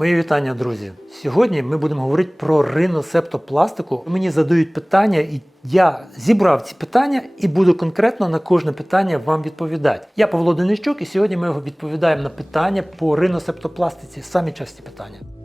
Мої вітання, друзі. Сьогодні ми будемо говорити про риносептопластику. Мені задають питання, і я зібрав ці питання і буду конкретно на кожне питання вам відповідати. Я Павло Денищук, і сьогодні ми відповідаємо на питання по риносептопластиці. Самі часті питання.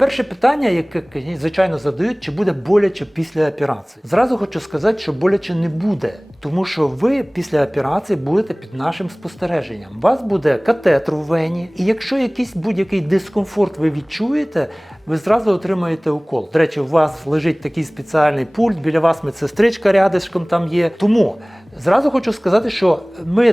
Перше питання, яке звичайно задають, чи буде боляче після операції. Зразу хочу сказати, що боляче не буде, тому що ви після операції будете під нашим спостереженням. У вас буде катетр в вені, і якщо якийсь будь-який дискомфорт ви відчуєте, ви зразу отримаєте укол. До речі, у вас лежить такий спеціальний пульт, біля вас медсестричка рядишком там є. Тому Зразу хочу сказати, що ми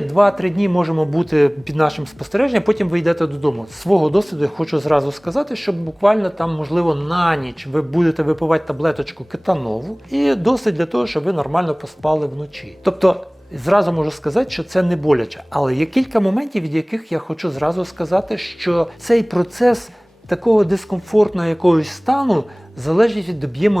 2-3 дні можемо бути під нашим спостереженням, потім ви йдете додому. З свого досвіду я хочу зразу сказати, що буквально там, можливо, на ніч ви будете випивати таблеточку кетанову, і досить для того, щоб ви нормально поспали вночі. Тобто. Зразу можу сказати, що це не боляче, але є кілька моментів, від яких я хочу зразу сказати, що цей процес такого дискомфортного якогось стану залежить від об'єму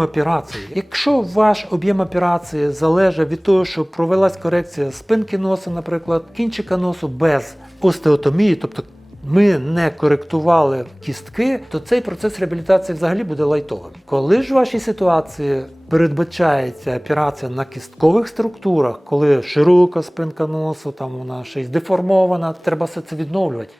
операції. Якщо ваш об'єм операції залежить від того, що провелась корекція спинки носа, наприклад, кінчика носу без остеотомії, тобто ми не коректували кістки, то цей процес реабілітації взагалі буде лайтовим. Коли ж в вашій ситуації передбачається операція на кісткових структурах, коли широка спинка носу, там вона й деформована, треба все це відновлювати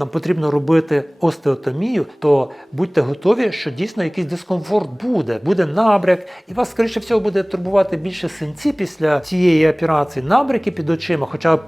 нам потрібно робити остеотомію, то будьте готові, що дійсно якийсь дискомфорт буде, буде набряк, і вас, скоріше всього, буде турбувати більше синці після цієї операції, набряки під очима. Хоча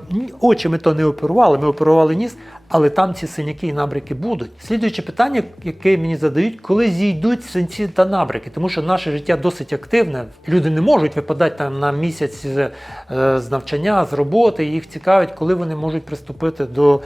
очі ми то не оперували, ми оперували ніс, але там ці синяки і набряки будуть. Слідуюче питання, яке мені задають, коли зійдуть синці та набряки, тому що наше життя досить активне. Люди не можуть випадати там на місяць з, е, з навчання, з роботи. Їх цікавить, коли вони можуть приступити до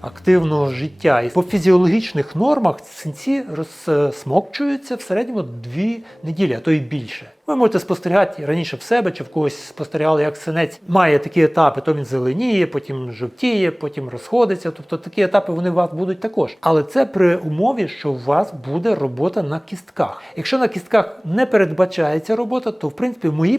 активного життя. І по фізіологічних нормах синці розсмокчуються в середньому дві неділі, а то й більше. Ви можете спостерігати раніше в себе чи в когось спостерігали, як синець має такі етапи, то він зеленіє, потім жовтіє, потім розходиться. Тобто такі етапи вони у вас будуть також. Але це при умові, що у вас буде робота на кістках. Якщо на кістках не передбачається робота, то в принципі в моїй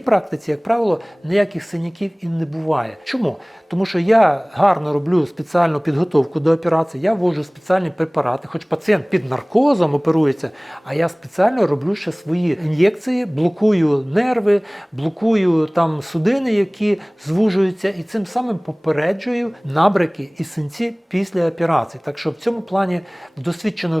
практиці, як правило, ніяких синяків і не буває. Чому? Тому що я гарно роблю спеціальну підготовку до операції, я ввожу спеціальні препарати, хоч пацієнт під наркозом оперується, а я спеціально роблю ще свої ін'єкції, блокую нерви, блокую там судини, які звужуються, і цим самим попереджую набряки і синці після операції. Так що в цьому плані досвідченого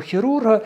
хірурга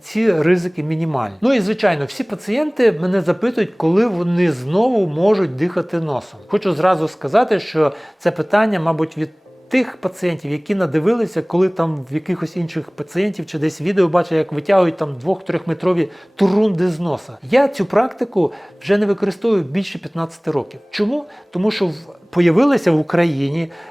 ці ризики мінімальні. Ну і звичайно, всі пацієнти мене запитують, коли вони знову можуть дихати носом. Хочу зразу сказати, що це питання, мабуть, від тих пацієнтів, які надивилися, коли там в якихось інших пацієнтів чи десь відео бачать, як витягують там 2-3 метрові турунди з носа. Я цю практику вже не використовую більше 15 років. Чому? Тому що появилися в Україні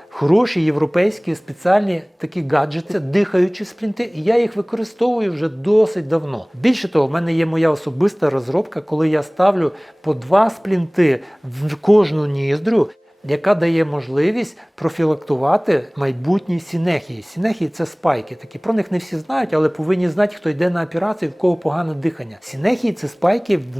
хороші європейські спеціальні такі гаджети, дихаючі сплінти, і я їх використовую вже досить давно. Більше того, в мене є моя особиста розробка, коли я ставлю по два сплінти в кожну ніздрю яка дає можливість профілактувати майбутні сінехії. Сінехії це спайки. Такі про них не всі знають, але повинні знати, хто йде на операцію, в кого погане дихання. Сінехії це спайки в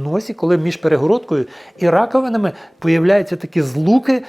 носі, коли між перегородкою і раковинами появляються такі злуки,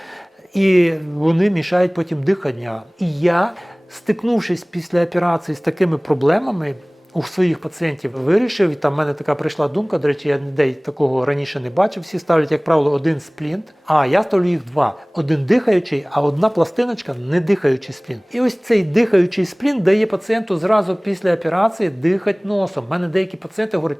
і вони мішають потім дихання. І я, стикнувшись після операції з такими проблемами у своїх пацієнтів вирішив, і там в мене така прийшла думка, до речі, я ніде такого раніше не бачив. Всі ставлять, як правило, один сплінт, а я ставлю їх два: один дихаючий, а одна пластиночка не дихаючий сплінт. І ось цей дихаючий сплінт дає пацієнту зразу після операції дихати носом. У мене деякі пацієнти говорять.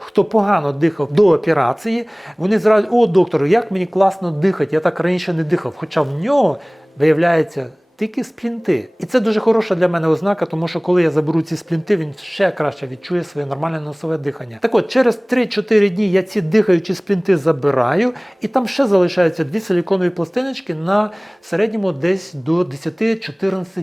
Хто погано дихав до операції, вони зразу, о, доктор, як мені класно дихати, я так раніше не дихав. Хоча в нього виявляється тільки сплінти. І це дуже хороша для мене ознака, тому що коли я заберу ці сплінти, він ще краще відчує своє нормальне носове дихання. Так от, через 3-4 дні я ці дихаючі сплінти забираю, і там ще залишаються дві силіконові пластиночки на середньому десь до 10-14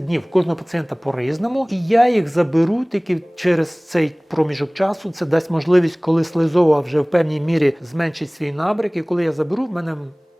днів. Кожного пацієнта по-різному. І я їх заберу тільки через цей проміжок часу. Це дасть можливість, коли слизова вже в певній мірі зменшить свій набряк. І коли я заберу, в мене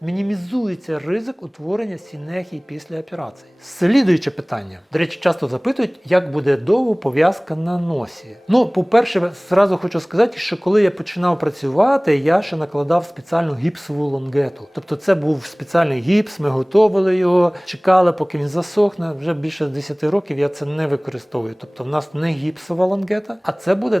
мінімізується ризик утворення синехії після операції. Слідуюче питання. До речі, часто запитують, як буде довго пов'язка на носі. Ну, по-перше, зразу хочу сказати, що коли я починав працювати, я ще накладав спеціальну гіпсову лонгету. Тобто це був спеціальний гіпс, ми готували його, чекали, поки він засохне. Вже більше 10 років я це не використовую. Тобто в нас не гіпсова лонгета, а це буде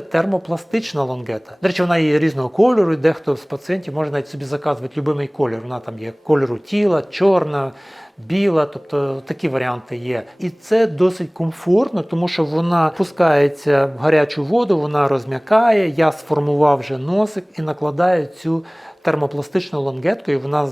термопластична лонгета. До речі, вона є різного кольору, і дехто з пацієнтів може навіть собі заказувати любимий колір. Вона там є кольору тіла, чорна. Біла, тобто такі варіанти є. І це досить комфортно, тому що вона пускається в гарячу воду, вона розм'якає. Я сформував вже носик і накладаю цю термопластичну лонгетку, і вона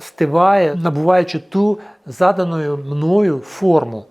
застиває, набуваючи ту заданою мною форму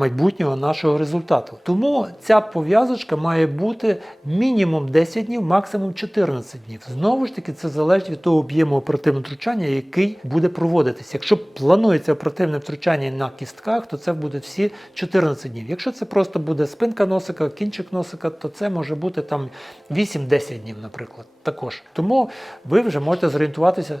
майбутнього нашого результату. Тому ця пов'язочка має бути мінімум 10 днів, максимум 14 днів. Знову ж таки, це залежить від того об'єму оперативного втручання, який буде проводитися. Якщо планується оперативне втручання на кістках, то це буде всі 14 днів. Якщо це просто буде спинка носика, кінчик носика, то це може бути там 8-10 днів, наприклад. Також. Тому ви вже можете зорієнтуватися,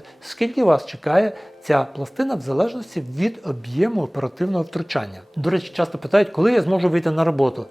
скільки вас чекає ця пластина в залежності від об'єму оперативного втручання. До речі, часто питають, коли я зможу вийти на роботу.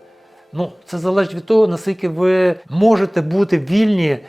Ну, це залежить від того, наскільки ви можете бути вільні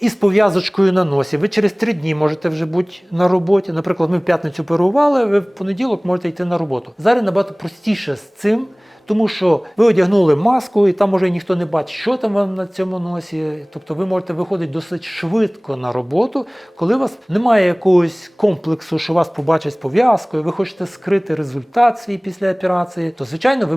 із пов'язочкою на носі. Ви через три дні можете вже бути на роботі. Наприклад, ми в п'ятницю перервали, ви в понеділок можете йти на роботу. Зараз набагато простіше з цим. Тому що ви одягнули маску, і там може ніхто не бачить, що там вам на цьому носі. Тобто ви можете виходити досить швидко на роботу, коли у вас немає якогось комплексу, що вас побачать з пов'язкою, ви хочете скрити результат свій після операції, то звичайно ви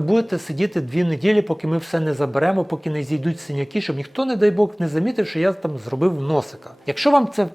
будете сидіти дві неділі, поки ми все не заберемо, поки не зійдуть синяки, щоб ніхто, не дай Бог, не замітив, що я там зробив носика. Якщо вам це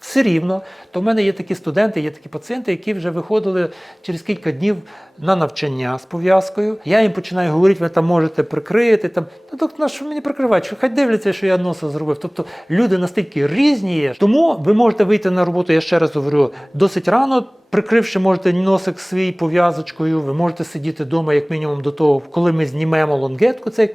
все рівно, то в мене є такі студенти, є такі пацієнти, які вже виходили через кілька днів на навчання з пов'язкою. Я їм починаю говорити, ви там можете прикрити. Там, Та доктор, на що мені прикривають? Хай дивляться, що я носа зробив. Тобто люди настільки різні є. Тому ви можете вийти на роботу, я ще раз говорю, досить рано. Прикривши, можете носик свій пов'язочкою, ви можете сидіти вдома як мінімум до того, коли ми знімемо лонгетку, це як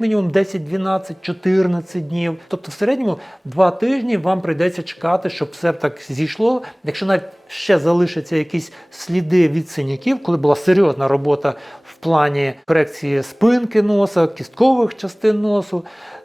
мінімум 10, 12, 14 днів. Тобто в середньому два тижні вам прийдеться чекати, щоб все так зійшло. Якщо навіть ще залишаться якісь сліди від синяків, коли була серйозна робота в плані корекції спинки носа, кісткових частин носу,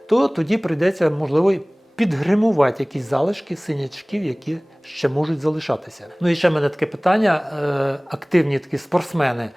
то тоді прийдеться, можливо, підгримувати якісь залишки синячків, які ще можуть залишатися. Ну і ще в мене таке питання: е, активні такі спортсмени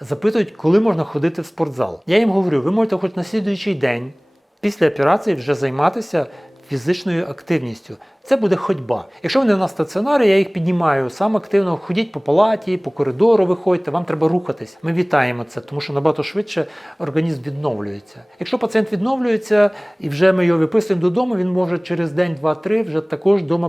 запитують, коли можна ходити в спортзал. Я їм говорю, ви можете хоч на слідуючий день після операції вже займатися фізичною активністю. Це буде ходьба. Якщо вони на стаціонарі, я їх піднімаю сам активно. Ходіть по палаті, по коридору виходьте, вам треба рухатись. Ми вітаємо це, тому що набагато швидше організм відновлюється. Якщо пацієнт відновлюється і вже ми його виписуємо додому, він може через день, два-три вже також вдома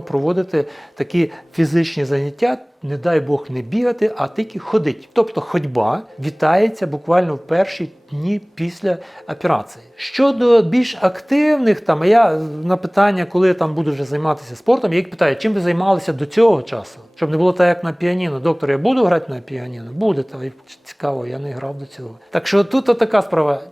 проводити такі фізичні заняття. Не дай Бог не бігати, а тільки ходить. Тобто ходьба вітається буквально в перші дні після операції. Щодо більш активних, там я на питання, коли я там буду вже займатися спортом, я їх питаю, чим ви займалися до цього часу? Щоб не було так, як на піаніно. Доктор, я буду грати на піаніно? Буде, та цікаво, я не грав до цього. Так що тут така справа.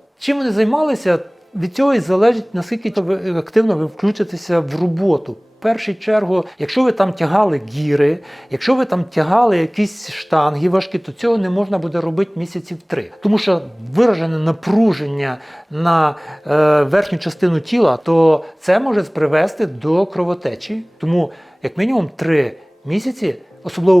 Чим вони займалися? Від цього і залежить, наскільки активно ви включитеся в роботу. В першу чергу, якщо ви там тягали гіри, якщо ви там тягали якісь штанги важкі, то цього не можна буде робити місяців три. Тому що виражене напруження на е, верхню частину тіла, то це може привести до кровотечі. Тому, як мінімум, три місяці, особливо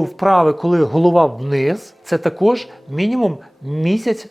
вправи, коли голова вниз, це також мінімум місяць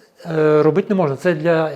робити не можна. Це для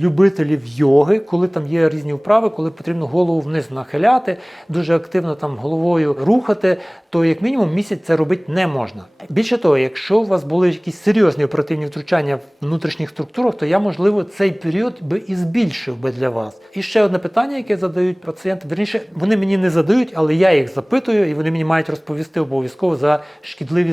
любителів йоги, коли там є різні вправи, коли потрібно голову вниз нахиляти, дуже активно там головою рухати, то як мінімум місяць це робити не можна. Більше того, якщо у вас були якісь серйозні оперативні втручання в внутрішніх структурах, то я, можливо, цей період би і збільшив би для вас. І ще одне питання, яке задають пацієнти. Верніше, вони мені не задають, але я їх запитую, і вони мені мають розповісти обов'язково за шкідливі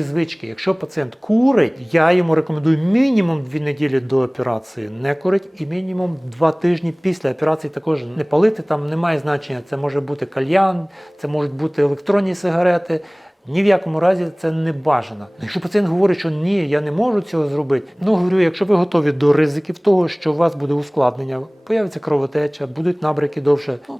звички. Якщо пацієнт курить, я йому рекомендую мінімум дві неділі до операції не курить, і мінімум два тижні після операції також не палити. Там немає значення. Це може бути кальян, це можуть бути електронні сигарети. Ні в якому разі це не бажано. Якщо пацієнт говорить, що ні, я не можу цього зробити, ну говорю, якщо ви готові до ризиків того, що у вас буде ускладнення, появиться кровотеча, будуть набряки довше, ну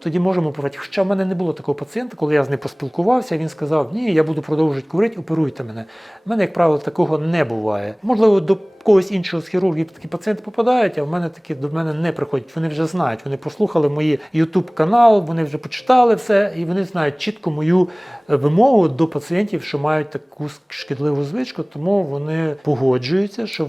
тоді можемо оперувати. Хоча в мене не було такого пацієнта, коли я з ним поспілкувався, він сказав, ні, я буду продовжувати курити, оперуйте мене. У мене, як правило, такого не буває. Можливо, до когось іншого з хірургів такі пацієнти попадають, а в мене такі до мене не приходять. Вони вже знають, вони послухали мої YouTube канал, вони вже почитали все, і вони знають чітко мою е, вимогу до пацієнтів, що мають таку шкідливу звичку, тому вони погоджуються, щоб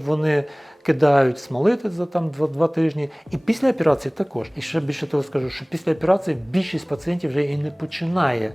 вони. Кидають смолити за там два, два тижні, і після операції також. І ще більше того скажу, що після операції більшість пацієнтів вже і не починає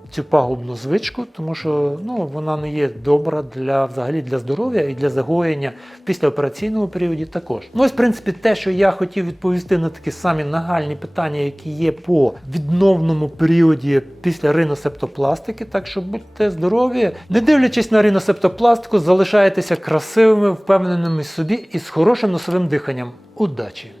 цю пагубну звичку, тому що ну, вона не є добра для взагалі для здоров'я і для загоєння в післяопераційному періоді також. Ну ось, в принципі, те, що я хотів відповісти на такі самі нагальні питання, які є по відновному періоді після риносептопластики. Так що будьте здорові, не дивлячись на риносептопластику, залишайтеся красивими, впевненими собі і з хорошим носовим диханням. Удачі!